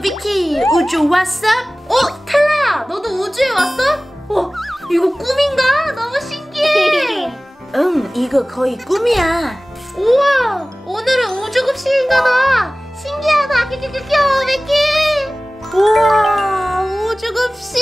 비키 우주 왔어? 어 탈라야 너도 우주에 왔어? 어 이거 꿈인가? 너무 신기해 응 이거 거의 꿈이야 우와 오늘은 우주급식인가 봐 신기하다 끼끼끼끼 비키 우와 우주급식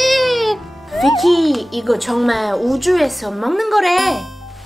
비키 이거 정말 우주에서 먹는 거래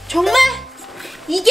정말? 이게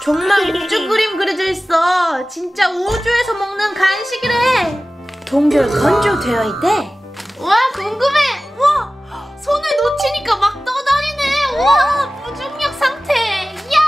정말 우주 그림 그려져 있어. 진짜 우주에서 먹는 간식이래. 동결 건조되어 있대. 와 궁금해. 와 손을 놓치니까 막 떠다니네. 와 무중력 상태. 이야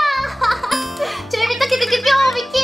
재밌다 키키키키 미키.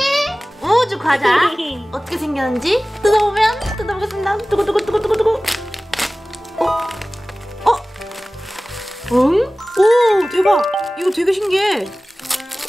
우주 과자 어떻게 생겼는지 뜯어보면 뜯어보겠습니다. 두구두구두구두구두구. 어? 어? 응? 오 대박. 이거 되게 신기해.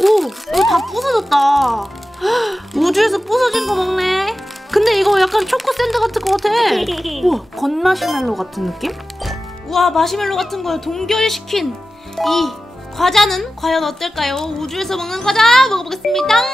오, 이거 다 부서졌다. 우주에서 부서진 거 먹네. 근데 이거 약간 초코 샌드 같은 거 같아. 우와, 건마시멜로 같은 느낌? 우와, 마시멜로 같은 걸 동결시킨 이 과자는 과연 어떨까요? 우주에서 먹는 과자 먹어보겠습니다.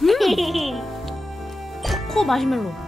초코 마시멜로.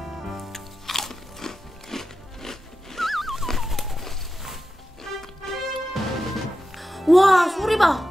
와 소리 봐.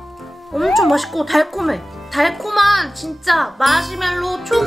엄청 맛있고 달콤해. 달콤한 진짜 마시멜로 초코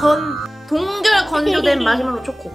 건 동결 건조된 마시멜로 초코.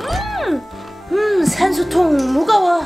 음, 음 산소통 무거워.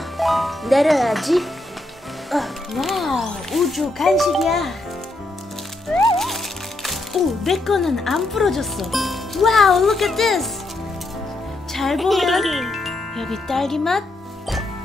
내려야지. 아, 와 우주 간식이야. 오 내 거는 안 부러졌어. wow look at this. 잘 보면 여기 딸기 맛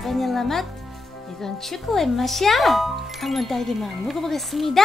바닐라 맛 이건 초코의 맛이야. 한번 딸기맛 먹어보겠습니다.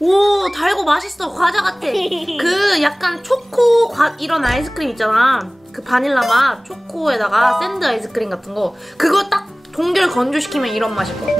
오 달고 맛있어 과자 같아. 그 약간 초코 과, 이런 아이스크림 있잖아. 그 바닐라 맛 초코에다가 샌드 아이스크림 같은 거 그거 딱 동결 건조시키면 이런 맛일 거야.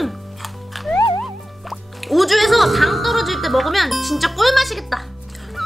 음 우주에서 먹으면 진짜 꿀맛이겠다.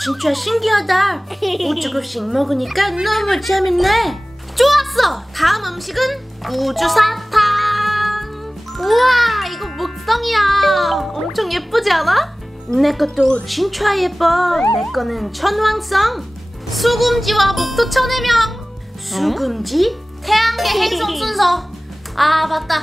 진짜 신기하다. 우주급식 먹으니까 너무 재밌네. 좋았어. 다음 음식은 우주 사탕. 우와, 이거 목성이야. 엄청 예쁘지 않아? 내 것도 진짜 예뻐. 내 거는 천왕성. 수금지와 목도 천해명. 수금지? 태양계 행성 순서. 아, 맞다.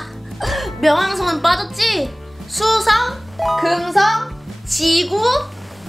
명왕성은 빠졌지? 수성, 금성, 지구,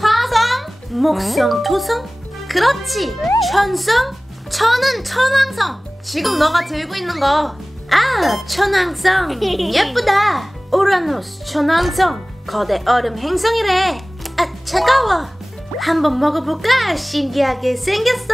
화성, 목성, 토성? 그렇지! 천성? 천은 천왕성! 지금 너가 들고 있는 거. 아, 천왕성! 예쁘다! 오라노스 천왕성! 거대 얼음 행성이래! 아, 차가워! 한번 먹어볼까? 신기하게 생겼어!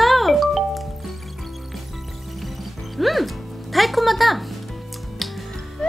음, 달콤하다!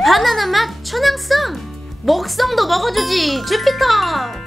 바나나 맛 천왕성! 목성도 먹어주지 주피터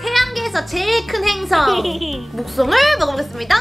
태양계에서 제일 큰 행성 목성을 먹어보겠습니다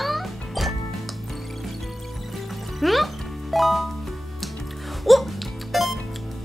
음? 오?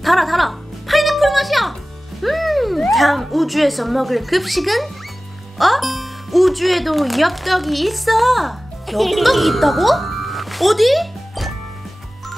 달아 달아 파인애플 맛이야 음 다음 우주에서 먹을 급식은? 어? 우주에도 엽떡이 있어 엽떡이 있다고? 어디?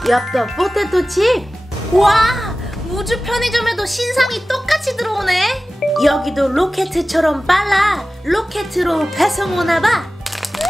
엽떡 포테토 칩 와! 우주 편의점에도 신상이 똑같 이 들어오네. 여기도 로켓처럼 빨라. 로켓으로 배송 오나봐.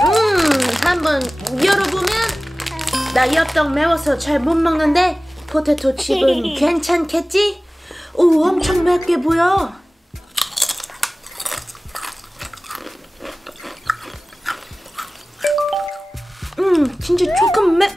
음, 한번 열어보면 나 엽떡 매워서 잘 못 먹는데 포테토 칩은 괜찮겠지? 오, 엄청 맵게 보여. 음, 진짜 조금 매.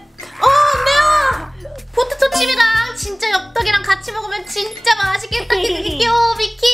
같이 먹으면 진짜 맛있겠다. 귀여워, 비키.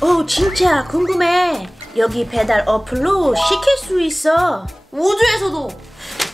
어, 진짜 궁금해. 여기 배달 어플로 시킬 수 있어. 우주에서도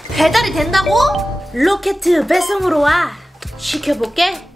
배달이 된다고? 로켓 배송으로 와. 시켜볼게.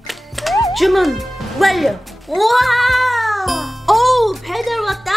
주문 완료. 우와! 오, 배달 왔다.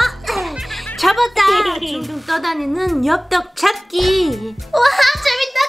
잡았다. 둥둥 떠다니는 엽떡 찾기. 와, 재밌다.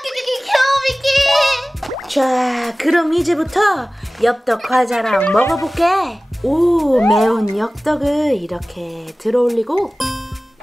귀여워, 비키. 자, 그럼 이제부터 엽떡 과자랑 먹어볼게. 오, 매운 엽떡을 이렇게 들어올리고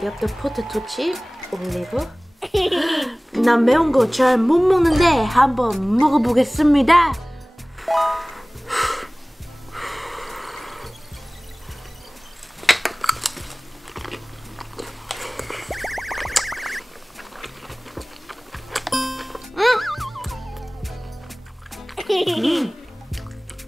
엽떡 포테토 칩, 올리브. 난 매운 거 잘 못 먹는데 한번 먹어보겠습니다.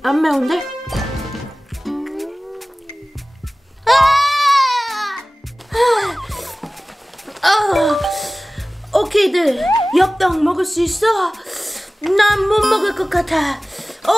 안 매운데? 아! 아! 오케이들 엽떡 먹을 수 있어? 난 못 먹을 것 같아. 어.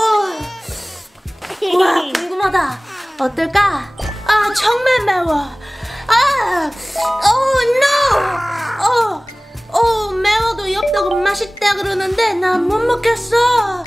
와 궁금하다. 어떨까? 아 정말 매워. 아, 오 노. 어, 어 매워도 엽떡은 맛있다 그러는데 난 못 먹겠어.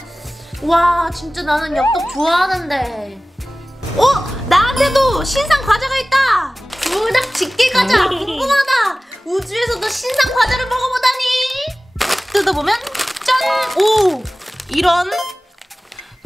와 진짜 나는 엽떡 좋아하는데. 어 나한테도 신상 과자가 있다. 불닭 집게 과자 궁금하다. 우주에서도 신상 과자를 먹어보다니. 뜯어보면 짠! 오 이런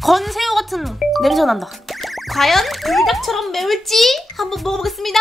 건새우 같은 냄새 난다. 과연 불닭처럼 매울지 한번 먹어보겠습니다.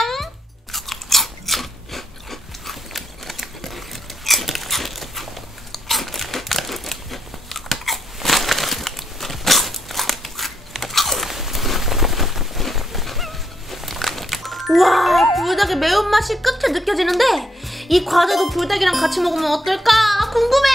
와 불닭의 매운맛이 끝에 느껴지는데 이 과자도 불닭이랑 같이 먹으면 어떨까? 궁금해!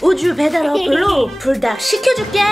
우주 배달 어플로 불닭 시켜줄게.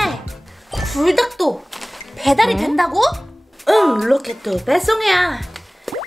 불닭도 배달이 된다고? 응 로켓도 배송이야.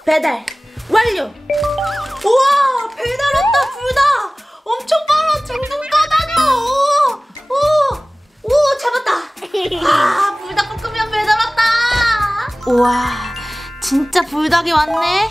배달 완료! 우와 배달 왔다 불닭! 엄청 빨라 둥둥 떠다녀! 오, 오, 오 잡았다! 아 불닭 볶음면 배달 왔다! 우와 진짜 불닭이 왔네.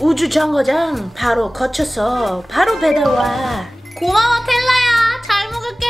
우주 정거장 바로 거쳐서 바로 배달 와. 고마워 텔라야. 잘 먹을게.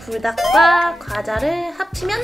불닭과 과자를 합치면?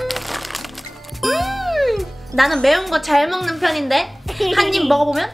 음 나는 매운 거 잘 먹는 편인데. 한 입 먹어보면?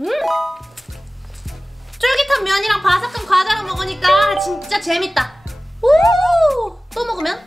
음 쫄깃한 면이랑 바삭한 과자랑 먹으니까 진짜 재밌다. 오또 먹으면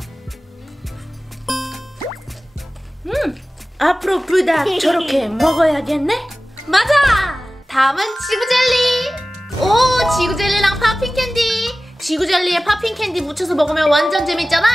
음! 앞으로 불닭 저렇게 먹어야겠네? 맞아! 다음은 지구젤리! 오 지구젤리랑 팝핑캔디! 지구젤리에 팝핑캔디 묻혀서 먹으면 완전 재밌잖아!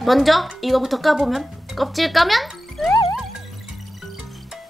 먼저 이거부터 까보면? 껍질 까면?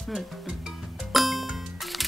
음, 음.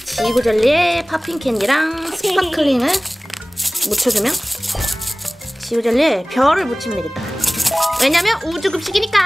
지구젤리에 popping candy랑 sprinkle을 묻혀주면 지구젤리에 별을 묻히면 되겠다. 왜냐면 우주급식이니까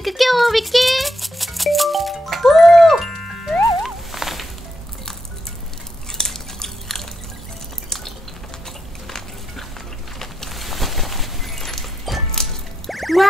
미끼 오! wow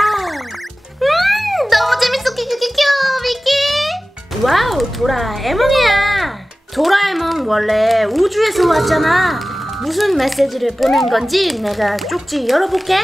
음 너무 재밌어 큐큐큐큐 미끼 wow 도라에몽이야 도라에몽 원래 우주에서 왔잖아 무슨 메시지를 보낸 건지 내가 쪽지 열어볼게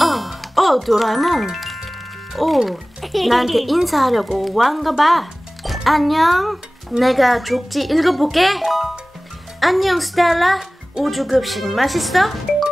어, 어 도라에몽 오 나한테 인사하려고 왔나 봐 안녕 내가 쪽지 읽어볼게 안녕 스텔라 우주급식 맛있어?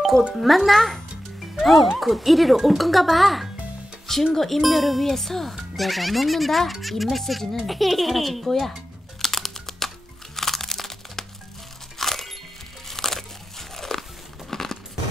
곧 만나 어, 곧 이리로 올 건가 봐. 증거 인멸을 위해서 내가 먹는다. 이 메시지는 사라질 거야.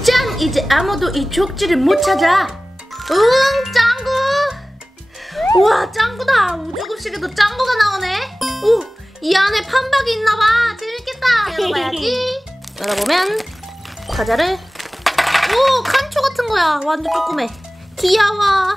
짠! 이제 아무도 이 족지를 못 찾아. 응, 짱구. 우와, 짱구다. 우주급식에도 짱구가 나오네. 오, 이 안에 판박이 있나 봐. 재밌겠다. 열어봐야지. 열어보면 과자를 오 칸초 같은 거야 완전 조그매 귀여워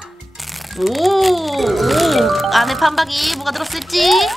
오, 오 안에 판박이 뭐가 들었을지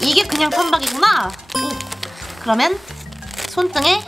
이게 그냥 판박이구나 오 그러면 손등에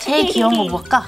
제일 귀여운 거 뭘까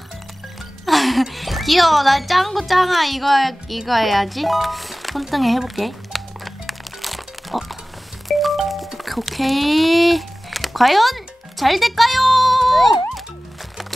귀여워. 나 짱구 짱아. 이거 이거 해야지. 손등에 해볼게. 어. 오케이. 과연 잘 될까요?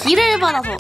기를 받아서.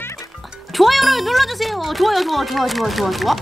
좋아요를 눌러주세요. 좋아요, 좋아, 좋아, 좋아, 좋아, 좋아.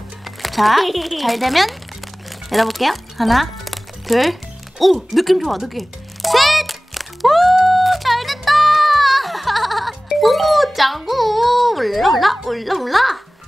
자, 잘 되면 열어볼게요. 하나, 둘, 오, 느낌 좋아, 느낌. 셋, 오, 잘 됐다. 오, 짱구, 올라, 올라, 올라, 올라.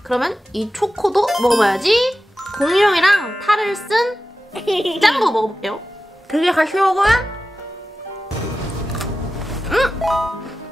그러면 이 초코도 먹어봐야지. 공룡이랑 탈을 쓴 짠거 먹어볼게요. 되게 가시오고요? 음!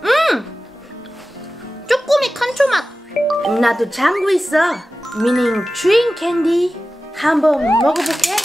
음! 쪼꼬미 칸초 맛! 나도 장구 있어. 미닝 주인 캔디. 한번 먹어볼게.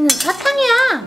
씹히는 사탕이야.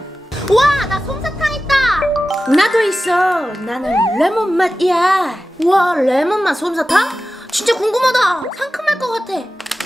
와, 나 솜사탕 있다. 나도 있어. 나는 레몬 맛이야. 와, 레몬 맛 솜사탕? 진짜 궁금하다. 상큼할 것 같아.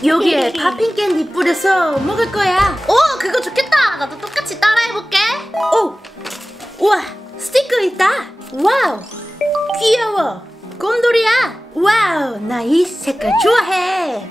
여기에 popping candy 뿌려서 먹을 거야. 오, 그거 좋겠다. 나도 똑같이 따라해볼게. 오, 우와, 스티커 있다. wow, 귀여워. 곰돌이야. wow, 나 이 색깔 좋아해.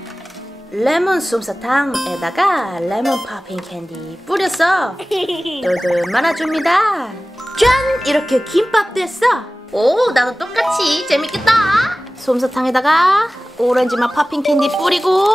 레몬 솜사탕에다가 레몬 popping candy 뿌려서 돌돌 말아줍니다. 짠! 이렇게 김밥 됐어. 오, 나도 똑같이 재밌겠다. 솜사탕에다가 오렌지 맛 popping candy 뿌리고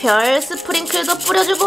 별 sprinkle도 뿌려주고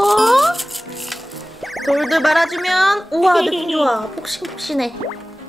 돌돌 말아주면 우와 느낌 좋아 폭신폭신해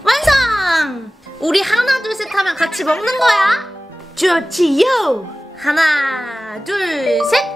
완성! 우리 하나, 둘, 셋 하면 같이 먹는 거야. 좋지요 하나, 둘, 셋.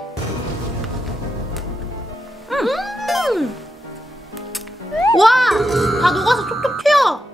음. 와, 다 녹아서 톡톡 튀어.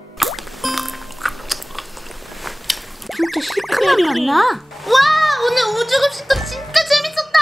진짜 시큼한 맛 나. 와, 오늘 우주급식도 진짜 재밌었다.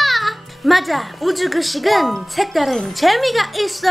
맞아, 우주급식은 색다른 재미가 있어.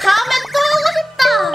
다음에 또 오고 싶다.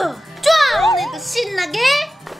나도 좋아, 오늘도 신나게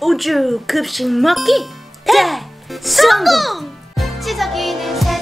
우주급식 먹기 대 성공! 성공! 시작이는